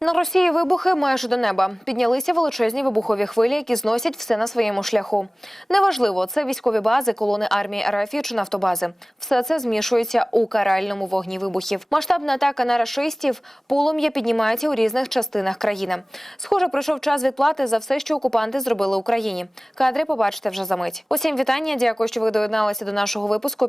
На Росії вибухи майже до неба. Піднялися величезні вибухові хвилі, які зносять все на своєму шляху. Неважливо, це військові бази, колони армії РФ чи нафтобази. Все це змішується у каральному вогні вибухів. Масштабна атака на рашистів, полум'я піднімається у різних частинах країни. Схоже, прийшов час відплати за все, що окупанти зробили Україні. Кадри побачите вже за мить. Усім вітання. Дякую, що ви доєдналися до нашого випуску.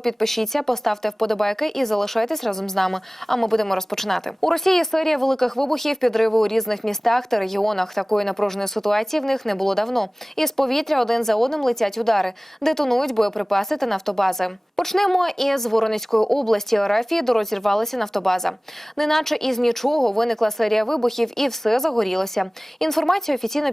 Підпишіться, поставте вподобайки і залишайтесь разом з нами. А ми будемо розпочинати. У Росії серія великих вибухів, підриви у різних містах та регіонах. Такої напруженої ситуації в них не було давно. Із повітря один за одним летять удари, детонують боєприпаси та нафтобази. Почнемо із Воронезької області. РФ дорозірвалася нафтобаза. Неначе із нічого виникла серія вибухів, і все загорілося. Інформацію офіційно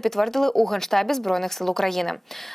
підтвердили у генштабі збройних сил України.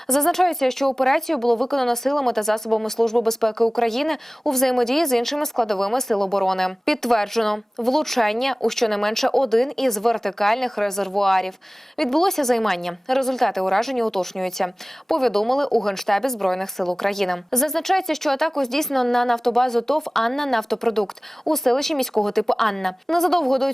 Зазначається, що операцію було виконано силами та засобами Служби безпеки України у взаємодії з іншими складовими сил оборони. Підтверджено влучання у щонайменше один із вертикальних резервуарів. Відбулося займання. Результати ураження уточнюються. Повідомили у генштабі збройних сил України. Зазначається, що атаку здійснено на нафтобазу ТОВ Анна Нафтопродукт у селищі міського типу Анна. Незадовго до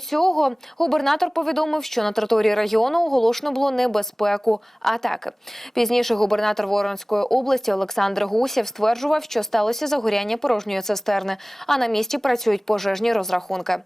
цього губернатор повідомив, що на території регіону оголошено було небезпеку атаки. Пізніше губернатор Воронської області Олександр Гусєв стверджував, що сталося загоряння порожньої цистерни, а на місці працюють пожежні розрахунки.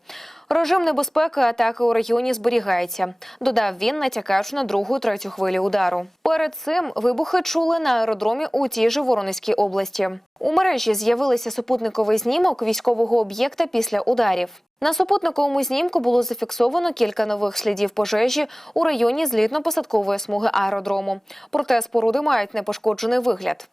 Режим небезпеки атаки у регіоні зберігається. Додав він, натякаючи на другу третю хвилі удару. Перед цим вибухи чули на аеродромі у тій же Воронезькій області. У мережі з'явилися супутниковий знімок військового об'єкта після ударів. На супутниковому знімку було зафіксовано кілька нових слідів пожежі у районі злітно-посадкової смуги аеродрому. Проте споруди мають непошкоджений вигляд.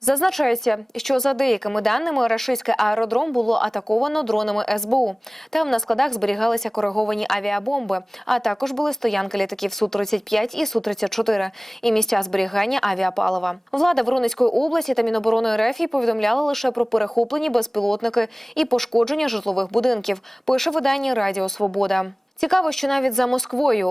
Зазначається, що за деякими даними рашистський аеродром було атаковано дронами СБУ. Там на складах зберігалися кориговані авіабомби, а також були стоянки літаків су 35 і су 34 і місця зберігання авіапалива. Влада Воронезької області та Міноборони РФ повідомляли лише про перехоплені безпілотники і пошкодження житлових будинків. Пише видання Радіо Свобода. Цікаво, що навіть за Москвою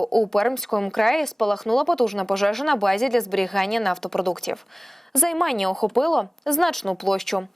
у Пермському краї спалахнула потужна пожежа на базі для зберігання нафтопродуктів. Займання охопило значну площу.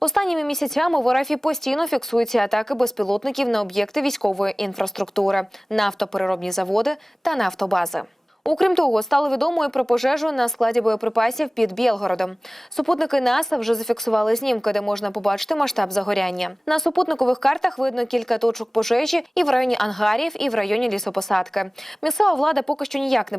Останніми місяцями в Арафі постійно фіксуються атаки безпілотників на об'єкти військової інфраструктури, нафтопереробні заводи та нафтобази. Окрім того, стало відомо і про пожежу на складі боєприпасів під Білгородом. Супутники НАСА вже зафіксували знімки, де можна побачити масштаб загоряння. На супутникових картах видно кілька точок пожежі і в районі ангарів, і в районі лісопосадки. Місцева влада поки що ніяк не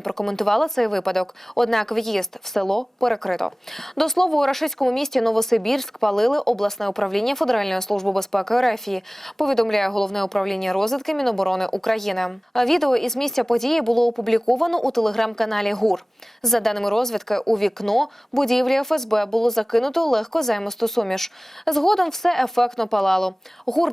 прокоментувала цей випадок. Однак в'їзд в село перекрито. До слова, у рашистському місті Новосибірськ палили обласне управління Федеральної служби безпеки РФ. Повідомляє головне управління розвідки Міноборони України. Відео із місця події було опубліковано у телеграм-каналі ГУР. За даними розвідки, у вікно будівлі ФСБ було закинуто легко займисту суміш. Згодом все ефектно палало. ГУР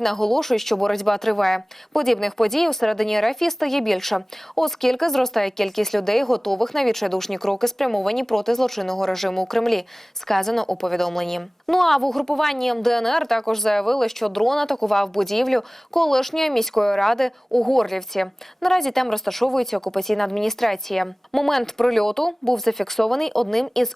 наголошує, що боротьба триває. Подібних подій у середині РФ стає більше, оскільки зростає кількість людей, готових на відчайдушні кроки, спрямовані проти злочинного режиму у Кремлі. Сказано у повідомленні. Ну а в угрупуванні ДНР також заявили, що дрон атакував будівлю колишньої міської ради у Горлівці. Наразі там розташовується окупаційна адміністрація. Момент прильоту був зафіксований одним із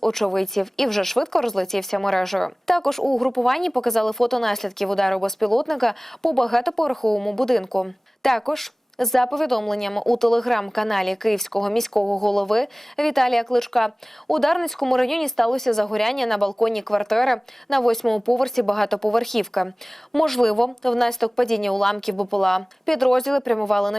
очевидців і вже швидко розлетівся мережею. Також у угрупуванні показали фото наслідків удару безпілотника по багатоповерховому будинку. Також за повідомленнями у телеграм-каналі Київського міського голови Віталія Кличка у Дарницькому районі сталося загоряння на балконі квартири на восьмому поверсі багатоповерхівки. Можливо, внаслідок падіння уламків БПЛА. Підрозділи прямували на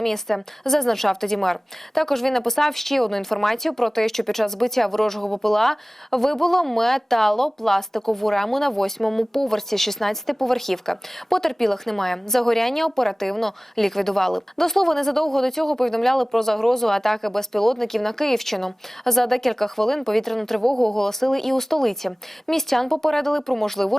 місце, зазначав тоді мер. Також він написав ще одну інформацію про те, що під час збиття ворожого БПЛА вибуло металопластикову раму на восьмому поверсі 16-поверхівки. Потерпілих немає. Загоряння оперативно ліквідували. До слова, незадовго до цього повідомляли про загрозу атаки безпілотників на Київщину. За декілька хвилин повітряну тривогу оголосили і у столиці. Містян попередили про можливу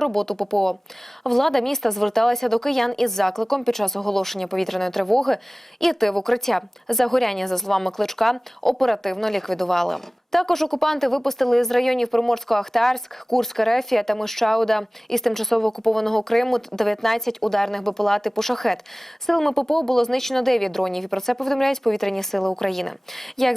роботу ППО. Влада міста зверталася до киян із закликом під час оголошення повітряної тривоги іти в укриття. Загоряння, за словами кличка, оперативно ліквідували. Також окупанти випустили з районів Приморсько-Ахтарськ, Курська Рефія та Мищауда із тимчасово окупованого Криму 19 ударних БПЛА типу «Шахет». Силами ППО було знищено 9 дронів, і про це повідомляють повітряні сили України. Як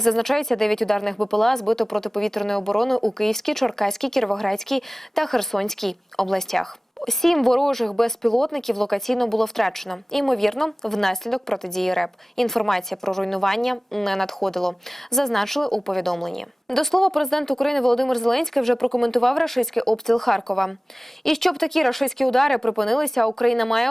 зазначається, 9 ударних БПЛА збито протиповітряною обороною у Київській, Чоркаській, Кіровоградській та Херсонській областях. Сім ворожих безпілотників локаційно було втрачено. Імовірно, внаслідок протидії РЕП. Інформація про руйнування не надходило. Зазначили у повідомленні. До слова, президент України Володимир Зеленський вже прокоментував рашистський обстріл Харкова. І щоб такі рашистські удари припинилися, Україна має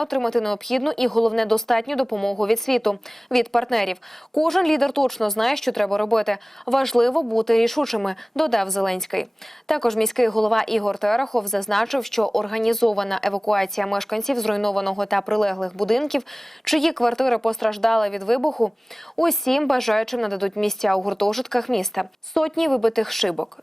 отримати необхідну і головне достатню допомогу від світу, від партнерів. Кожен лідер точно знає, що треба робити. Важливо бути рішучими, додав Зеленський. Також міський голова Ігор Терехов зазначив, що організована евакуація мешканців зруйнованого та прилеглих будинків, чиї квартири постраждали від вибуху, усім бажаючим нададуть місця у гуртожитках міста. Сотні вибитих шибок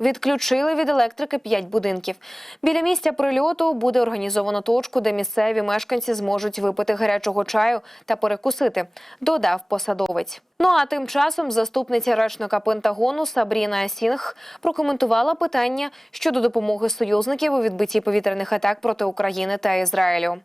відключили від електрики п'ять будинків. Біля місця прильоту буде організовано точку, де місцеві мешканці зможуть випити гарячого чаю та перекусити. Додав посадовець. Ну а тим часом заступниця речника Пентагону Сабріна Сінг прокоментувала питання щодо допомоги союзників у відбитті повітряних атак проти України та Ізраїлю.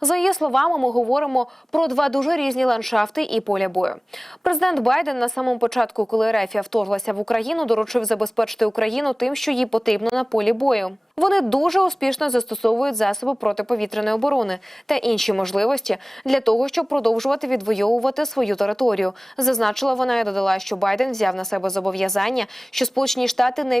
За її словами, ми говоримо про два дуже різні ландшафти і поля бою. Президент Байден на самому початку, коли Рефія вторглася в Україну, доручив забезпечити Україну тим, що їй потрібно на полі бою. Вони дуже успішно застосовують засоби протиповітряної оборони та інші можливості для того, щоб продовжувати відвоювати свою територію. Зазначила вона і додала, що Байден взяв на себе зобов'язання, що Сполучені Штати не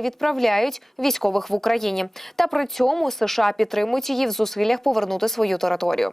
відправляють військових в Україні, та при цьому США підтримують її в зусиллях повернути свою територію.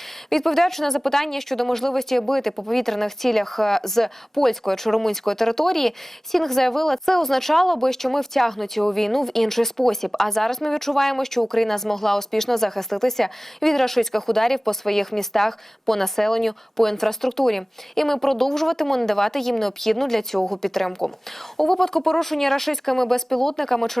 Відповідаючи на запитання щодо можливості бити по повітряних цілях е, з польської чи румунської території, Сінг заявила, це означало би, що ми втягнуті у війну в інший спосіб. А зараз ми відчуваємо, що Україна змогла успішно захиститися від рашистських ударів по своїх містах, по населенню, по інфраструктурі. І ми продовжуватимемо надавати їм необхідну для цього підтримку. У випадку порушення рашистськими безпілотниками чи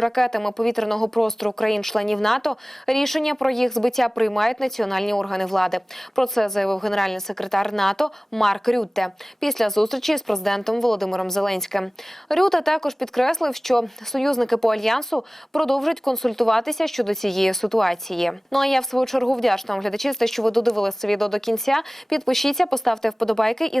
ракетами повітряного простору країн-членів НАТО рішення про їх збиття приймають національні органи влади. Про це заявив генеральний секретар НАТО Марк Рютте після зустрічі з президентом Володимиром Зеленським. Рюте також підкреслив, що союзники по альянсу продовжують консультуватися щодо цієї ситуації. Ну а я в свою чергу вдячна вам глядачі за те, що ви додивились це відео до кінця. Підпишіться, поставте вподобайки і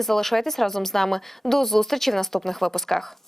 залишайтесь разом з нами. До зустрічі в наступних випусках.